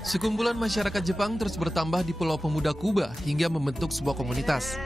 Sekumpulan masyarakat Jepang terus bertambah di Pulau Pemuda Kuba hingga membentuk sebuah komunitas.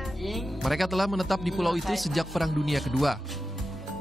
Mereka telah menetap di pulau itu sejak Perang Dunia Kedua.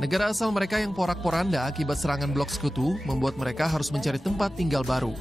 Negara asal mereka yang porak-poranda akibat serangan blok sekutu membuat mereka harus mencari tempat tinggal baru.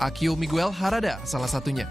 Akio Miguel Harada salah satunya.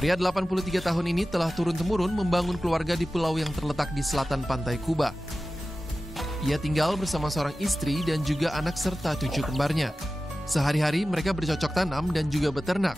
Pria 83 tahun ini telah turun-temurun membangun keluarga di pulau yang terletak di selatan pantai Kuba. Ia tinggal bersama seorang istri dan juga anak serta cucu kembarnya. Sehari-hari mereka bercocok tanam dan juga beternak.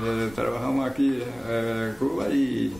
Eh, trabajamos aquí en Cuba y,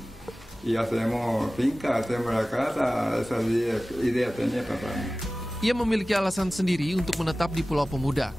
y hacemos finca, hacemos la casa, esa idea, idea tenía papá. Ia memiliki alasan sendiri untuk menetap di Pulau Pemuda.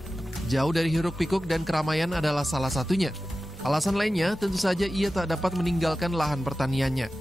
Jauh dari hiruk pikuk dan keramaian adalah salah satunya. Alasan lainnya tentu saja ia tak dapat meninggalkan lahan pertaniannya.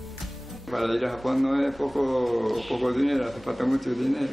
Para ir a Japón no es poco, poco dinero, hace falta mucho dinero.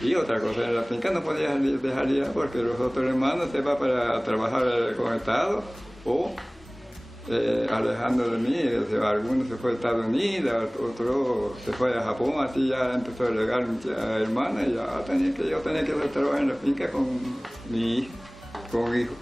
Y otra cosa, en la finca no podías dejar ya porque los otros hermanos se van para trabajar con el Estado o eh, alejando de mí, se va, alguno se fue a Estados Unidos, otro se fue a Japón, así ya empezó a llegar muchas hermanas y ya tenía que, yo tenía que trabajar en la finca con mi con hijo.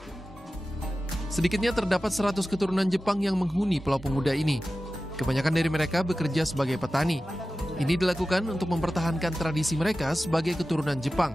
Sedikitnya terdapat 100 keturunan Jepang yang menghuni Pulau Pemuda ini. Kebanyakan dari mereka bekerja sebagai petani. Ini dilakukan untuk mempertahankan tradisi mereka sebagai keturunan Jepang.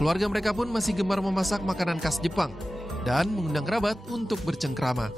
Keluarga mereka pun masih gemar memasak makanan khas Jepang dan mengundang kerabat untuk bercengkrama.